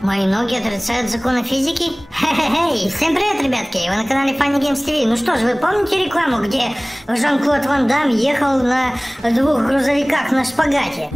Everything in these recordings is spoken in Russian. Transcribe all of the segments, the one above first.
Мои ноги отрицают законы физики? Хе-хе-хей! Всем привет, ребятки! Вы на канале Funny Games TV. Ну что ж, вы помните рекламу, где Жан-Клод Ван Дам ехал на двух грузовиках на шпагате?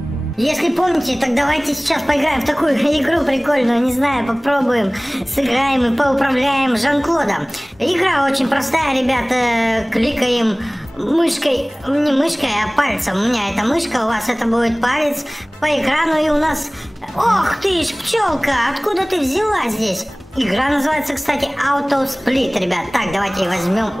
Если помните, так давайте сейчас поиграем в такую игру прикольную, не знаю, попробуем, сыграем и поуправляем Жан-Клодом. Игра очень простая, ребята, кликаем мышкой, не мышкой, а пальцем. У меня это мышка, у вас это будет палец по экрану, и у нас... Ох ты ж, пчелка, откуда ты взяла здесь? Игра называется, кстати, Auto Split, ребят. Так, давайте возьмем.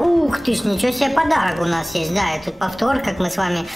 Ух ты ж, ничего себе подарок у нас есть. Да, это повтор, как мы с вами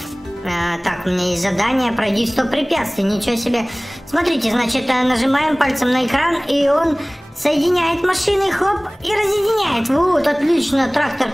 Э, так, у меня есть задание, пройди 100 препятствий, ничего себе. Смотрите, значит, э, нажимаем пальцем на экран, и он соединяет машины, хоп, и разъединяет. Вот, отлично, трактор.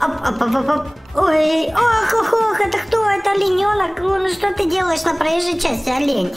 Оп, оп, оп, оп, оп. Ой, ох, ох, ох, это кто? Это олененок. Ну, что ты делаешь на проезжей части, олень?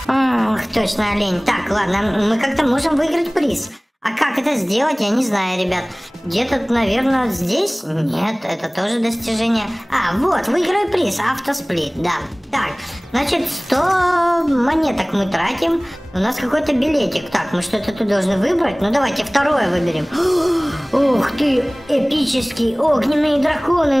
Ах, точно, олень. Так, ладно, мы как-то можем выиграть приз. А как это сделать, я не знаю, ребят. Где-то, наверное, здесь? Нет, это тоже достижение. А, вот, выиграю приз, автосплит, да. Так, значит, 100 монеток мы тратим. У нас какой-то билетик. Так, мы что-то тут должны выбрать. Ну, давайте второе выберем. Ух ты, эпический, огненные драконы,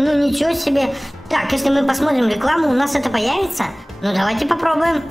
ну ничего себе. Так, если мы посмотрим рекламу, у нас это появится? Ну, давайте попробуем.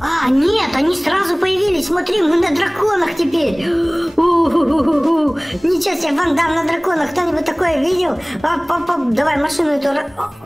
А, нет, они сразу появились. Смотри, мы на драконах теперь. У-ху-ху-ху. Ничего себе, Ван Дам на драконах. Кто-нибудь такое видел? Оп, оп, оп, давай машину эту.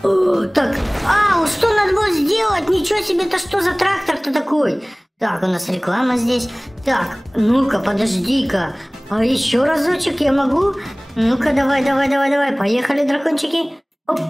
О, Так, ау, что надо было сделать? Ничего себе, это что за трактор-то такой? Так, у нас реклама здесь. Так, ну-ка, подожди-ка. А еще разочек я могу? Ну-ка, давай, давай, давай, давай. Поехали, дракончики. Оп.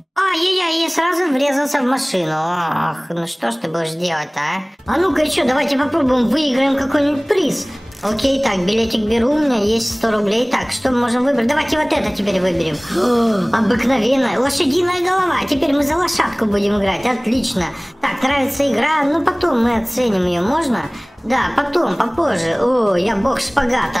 Ай-яй-яй, я сразу врезался в машину. Ах, ну что ж ты будешь делать-то, а? А ну-ка еще, давайте попробуем, выиграем какой-нибудь приз. Окей, так, билетик беру, у меня есть 100 рублей. Так, что мы можем выбрать? Давайте вот это теперь выберем. О, обыкновенная лошадиная голова. Теперь мы за лошадку будем играть. Отлично. Так, нравится игра, ну потом мы оценим ее, можно? Да, потом, попозже. О, я бог шпагата.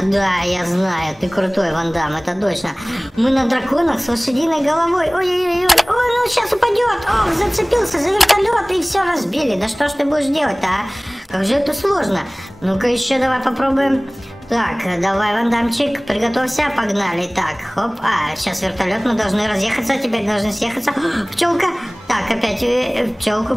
Да, я знаю, ты крутой, Ван Дам, это точно. Мы на драконах с лошадиной головой. Ой-ой-ой, ой, ну сейчас упадет. Ох, зацепился за вертолет и все разбили. Да что ж ты будешь делать-то, а? Как же это сложно. Ну-ка еще давай попробуем. Так, давай, Вандамчик, приготовься, погнали. Так, хоп, а, сейчас вертолет, мы должны разъехаться, теперь должны съехаться. Пчелка, так, опять э, пчелку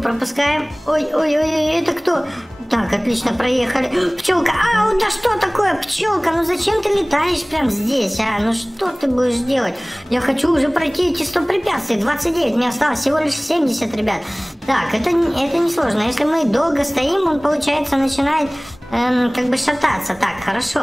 пропускаем. Ой, ой, ой, это кто? Так, отлично, проехали. Пчелка, ау, да что такое, пчелка, ну зачем ты летаешь прям здесь, а? Ну что ты будешь делать? Я хочу уже пройти эти 100 препятствий, 29, мне осталось всего лишь 70, ребят. Так, это, это не сложно, если мы долго стоим, он, получается, начинает эм, как бы шататься. Так, хорошо.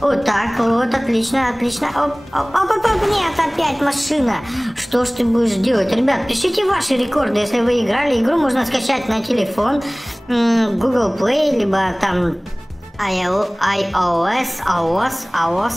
Вот так, вот, отлично, отлично. Оп, оп, оп, оп, оп, нет, опять машина. Что ж ты будешь делать? Ребят, пишите ваши рекорды, если вы играли. Игру можно скачать на телефон, Google Play, либо там iO- iOS, iOS, iOS.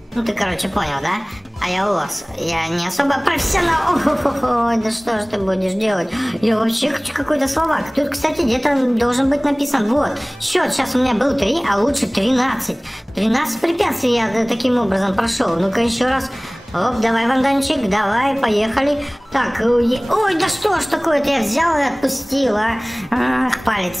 Ну, ты, короче, понял, да? iOS. Я не особо профессионал. Ой, да что же ты будешь делать? Я вообще хочу какой-то словак. Тут, кстати, где-то должен быть написан. Вот. Счет сейчас у меня был 3, а лучше 13. 13 препятствий я таким образом прошел. Ну-ка еще раз. Оп, давай, Ванданчик, давай, поехали. Так, ой, да что ж такое-то я взял и отпустил, а? Ах, палец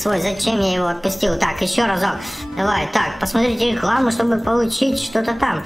свой, зачем я его отпустил? Так, еще разок. Давай, так, посмотрите рекламу, чтобы получить что-то там.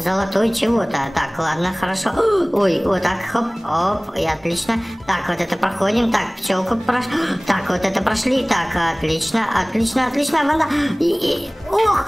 Золотой чего-то. Так, ладно, хорошо. Ой, вот так, хоп, оп, и отлично. Так, вот это проходим. Так, пчелку прош... Так, вот это прошли. Так, отлично, отлично, отлично. Ванда. И, и- Ох,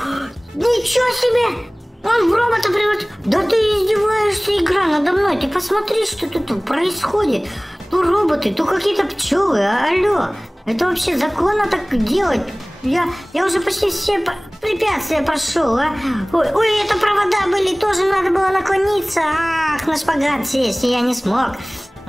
ничего себе! Он в робота превратил. Да ты издеваешься, игра надо мной. Ты посмотри, что тут происходит. То роботы, то какие-то пчелы. Алло. Это вообще законно так делать? Я, я уже почти все препятствия прошел, а? Ой, ой, это провода были, тоже надо было наклониться. Ах, на шпагат сесть, я не смог.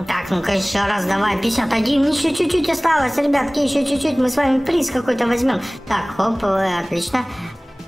Так, ну-ка еще раз давай, 51, еще чуть-чуть осталось, ребятки, еще чуть-чуть, мы с вами приз какой-то возьмем. Так, хоп, э, отлично.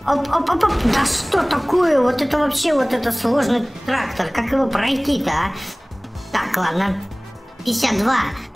Оп, оп, оп. Да что такое? Вот это вообще вот это сложный трактор. Как его пройти-то, а? Так, ладно. 52.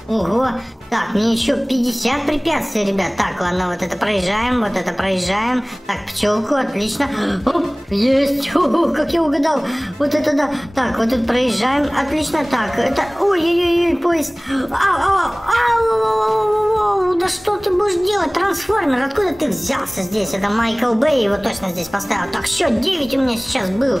Ого, так, мне еще 50 препятствий, ребят. Так, ладно, вот это проезжаем, вот это проезжаем. Так, пчелку, отлично. Оп, есть, О, как я угадал. Вот это да. Так, вот тут проезжаем, отлично. Так, это, ой-ой-ой, поезд. Ау, ау, ау, да что ты будешь делать, трансформер? Откуда ты взялся здесь? Это Майкл Бэй его точно здесь поставил. Так, счет 9 у меня сейчас был.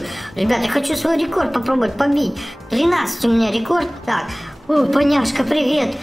Ребят, я хочу свой рекорд попробовать побить. 13 у меня рекорд. Так, о, поняшка, привет.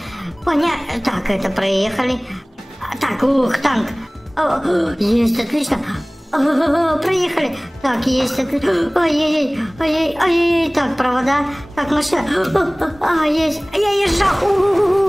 Поня... Так, это проехали. А, Так, ух, танк. О, Есть, отлично. А, Проехали. Так, есть. Ай-яй-яй, ай-яй, ай-яй, так, провода. Так, машина. А, есть. Я езжал.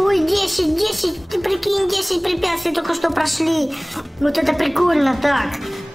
Ой, 10, 10, ты прикинь, 10 препятствий только что прошли. Вот это прикольно, так.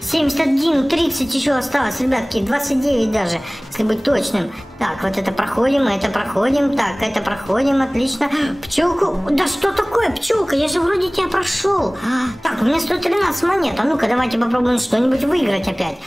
71, 30 еще осталось, ребятки, 29 даже, если быть точным. Так, вот это проходим, это проходим, так, это проходим, отлично. Пчелку, да что такое пчелка, я же вроде тебя прошел. Так, у меня 113 монет, а ну-ка давайте попробуем что-нибудь выиграть опять.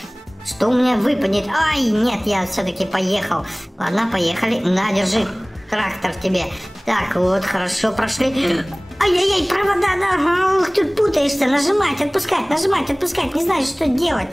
Что у меня выпадет? Ай, нет, я все-таки поехал. Ладно, поехали. На, держи трактор тебе. Так, вот, хорошо, прошли. Ай-яй-яй, провода, да, ух, ты путаешься, нажимать, отпускать, нажимать, отпускать, не знаешь, что делать.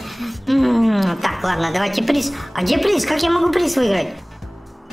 М, Так, ладно, давайте приз. А где приз? Как я могу приз выиграть?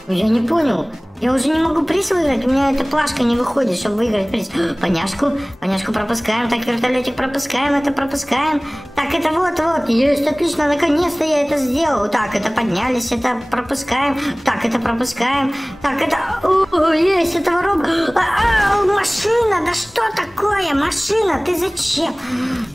Я не понял. Я уже не могу приз выиграть, у меня эта плашка не выходит, чтобы выиграть приз. Поняшку, поняшку пропускаем, так, вертолетик пропускаем, это пропускаем. Так, это вот-вот, есть, отлично, наконец-то я это сделал. Так, это поднялись, это пропускаем, так, это пропускаем, так, это... О, есть, этого роба... А, а, машина, да что такое, машина, ты зачем?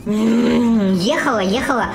Ехала, ехала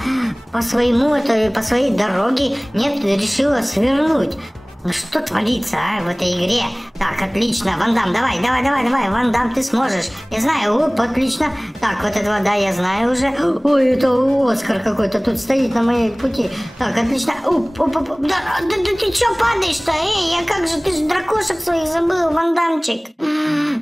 по своему, это, по своей дороге, нет, решила свернуть. Ну что творится, а, в этой игре? Так, отлично, Ван Дам, давай, давай, давай, давай, Ван Дам, ты сможешь. Я знаю, оп, отлично. Так, вот этого, да, я знаю уже. Ой, это Оскар какой-то тут стоит на моей пути. Так, отлично. Оп, оп, оп. Да, да, да ты чё падаешь-то? Эй, я как же, ты же дракошек своих забыл, Ван Дамчик.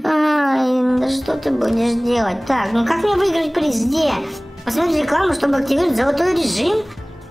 Ай, да что ты будешь делать? Так, ну как мне выиграть приз? Где? Посмотреть рекламу, чтобы активировать золотой режим.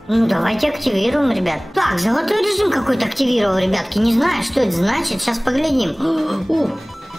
Ну, давайте активируем, ребят. Так, золотой режим какой-то активировал, ребятки. Не знаю, что это значит. Сейчас поглядим. О,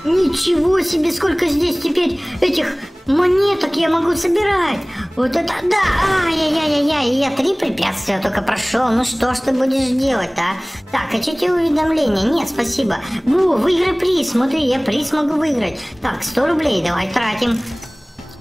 ничего себе, сколько здесь теперь этих монеток я могу собирать. Вот это да. Ай-яй-яй-яй. Я три препятствия только прошел. Ну что ж ты будешь делать, а? Так, а что тебе уведомления? Нет, спасибо. Во, выиграй приз. Смотри, я приз могу выиграть. Так, 100 рублей давай тратим.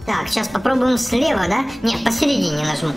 Так, сейчас попробуем слева, да? Нет, посередине нажму.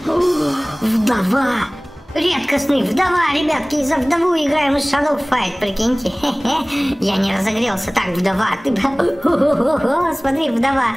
Вдова! Редкостный вдова, ребятки, и за вдову играем из Shadow Fight, прикиньте. Хе-хе. Я не разогрелся. Так, вдова, ты... О, смотри, вдова.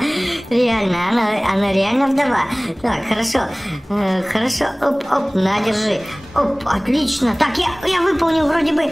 Реально, она, она реально вдова. Так, хорошо. Э, хорошо. Оп, оп, на, держи. Оп, отлично. Так, я, я выполнил вроде бы...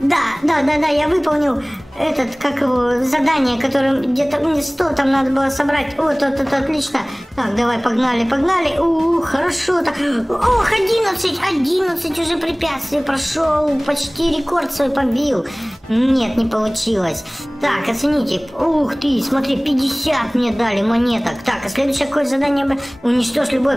Да, да, да, да, я выполнил этот, как его, задание, которое где-то мне 100 там надо было собрать. Вот, вот, вот, отлично. Так, давай, погнали, погнали. У, хорошо так. Ох, 11, 11 уже препятствий прошел. Почти рекорд свой побил. Нет, не получилось. Так, оцените. Ух ты, смотри, 50 мне дали монеток. Так, а следующее какое задание? Уничтожь любое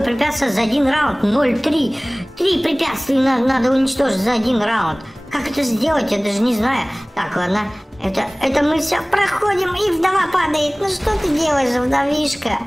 препятствие за один раунд. 0,3. Три препятствия надо, надо уничтожить за один раунд. Как это сделать, я даже не знаю. Так, ладно. Это, это мы все проходим, и вдова падает. Ну что ты делаешь, вдовишка?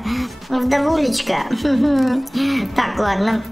Вдовулечка. Так, ладно.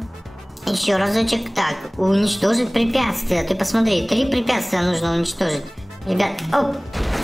Еще разочек. Так, уничтожить препятствия. Ты посмотри, три препятствия нужно уничтожить. Ребят, оп.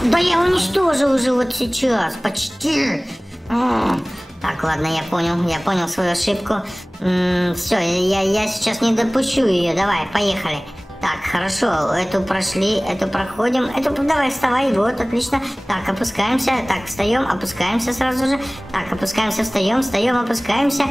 Да я уничтожил уже вот сейчас. Почти. Так, ладно, я понял, я понял свою ошибку. все, я, я сейчас не допущу ее. Давай, поехали. Так, хорошо, эту прошли, эту проходим, эту давай вставай, вот, отлично. Так, опускаемся, так, встаем, опускаемся сразу же. Так, опускаемся, встаем, встаем, опускаемся.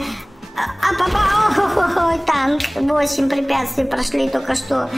А, папа, ой, танк, 8 препятствий прошли только что.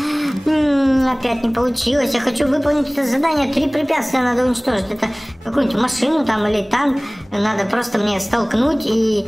М, опять не получилось. Я хочу выполнить это задание. Три препятствия надо уничтожить. Это какую-нибудь машину там или танк. Надо просто мне столкнуть и...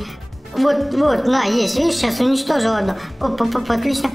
Вот, вот, на, есть, видишь, сейчас уничтожил одну. Оп, оп, оп, отлично.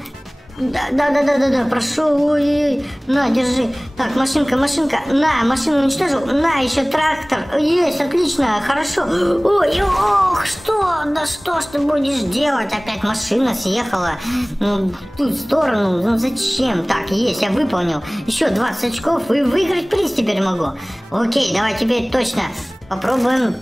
Да, да, да, да, да, прошел, ой, ой, на, держи. Так, машинка, машинка, на, машину уничтожил, на, еще трактор, есть, отлично, хорошо. Ой, ох, что, да что ж ты будешь делать? Опять машина съехала ну, в сторону, ну зачем? Так, есть, я выполнил. Еще 20 очков и выиграть приз теперь могу. Окей, давай теперь точно попробуем,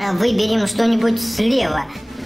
э, выберем что-нибудь слева.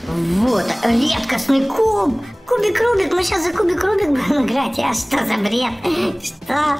Вот, редкостный куб. Кубик Рубик, мы сейчас за кубик Рубик будем играть. А что за бред? Что?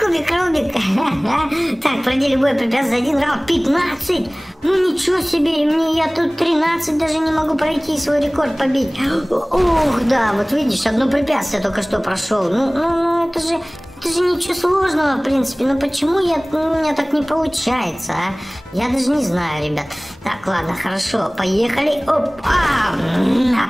Кубик Рубик. Так, пройди любой препятствие за один раунд. 15. Ну ничего себе, мне я тут 13 даже не могу пройти свой рекорд побить. Ух, да, вот видишь, одно препятствие только что прошел. Ну, ну, ну это же это же ничего сложного, в принципе. Но почему я, ну, у меня так не получается, а? Я даже не знаю, ребят. Так, ладно, хорошо, поехали. Опа!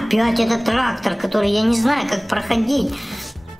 Опять этот трактор, который я не знаю, как проходить.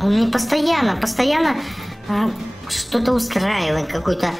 Он мне постоянно, постоянно а, что-то устраивает, какую-то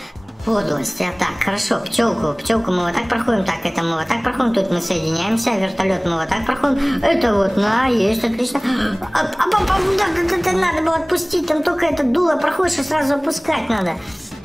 подлость. А так, хорошо, пчелку, пчелку мы вот так проходим, так, это мы вот так проходим, тут мы соединяемся, вертолет мы вот так проходим, это вот, на, есть, отлично. А, а, а, а, да, да, надо было отпустить, там только это дуло проходишь и сразу опускать надо.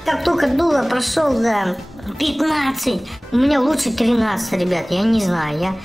Как только дуло прошел, да, 15, у меня лучше 13, ребят, я не знаю, я...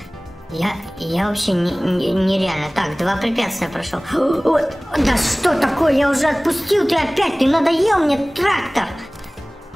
Я, я вообще не, не- нереально. Так, два препятствия прошел. Вот, да что такое? Я уже отпустил, ты опять, ты надоел мне трактор.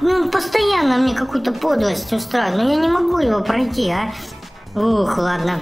Ну, он постоянно мне какую-то подлость устраивает, но я не могу его пройти, а. Ух, ладно.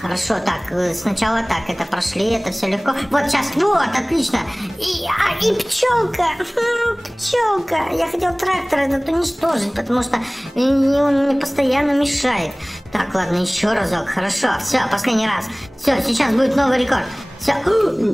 Хорошо, так, э, сначала так, это прошли, это все легко. Вот сейчас, вот, отлично. И, а, и пчелка, пчелка. Я хотел трактор этот уничтожить, потому что он мне постоянно мешает. Так, ладно, еще разок, хорошо, все, последний раз. Все, сейчас будет новый рекорд. Все,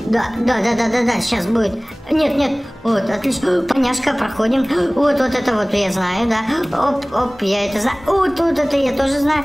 да, да, да, да, да, да, сейчас будет. Нет, нет, вот, отлично. Поняшка, проходим. Вот, вот это вот я знаю, да. Оп, оп, я это знаю. Вот, вот это я тоже знаю.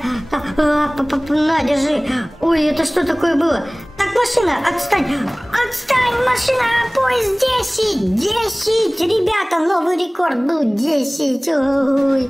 А, п- п- п- на, держи. Ой, это что такое было? Так, машина, отстань. Отстань, машина, поезд 10. 10, ребята, новый рекорд был 10. Ой.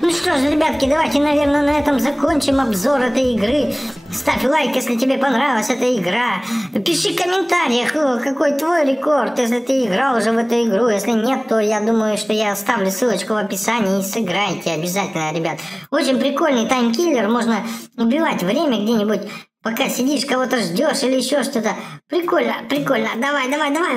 Ну что ж, ребятки, давайте, наверное, на этом закончим обзор этой игры. Ставь лайк, если тебе понравилась эта игра. Пиши в комментариях, какой твой рекорд, если ты играл уже в эту игру. Если нет, то я думаю, что я оставлю ссылочку в описании и сыграйте обязательно, ребят. Очень прикольный timekiller, можно убивать время где-нибудь Пока сидишь, кого-то ждешь или еще что-то. Прикольно, прикольно. Давай, давай, давай,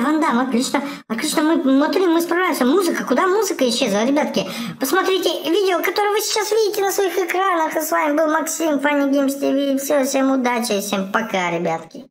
Ван Дам, отлично. Отлично, мы, смотри, мы справляемся. Музыка, куда музыка исчезла, ребятки? Посмотрите видео, которое вы сейчас видите на своих экранах. И с вами был Максим, Funny Games TV. Все, всем удачи, всем пока, ребятки.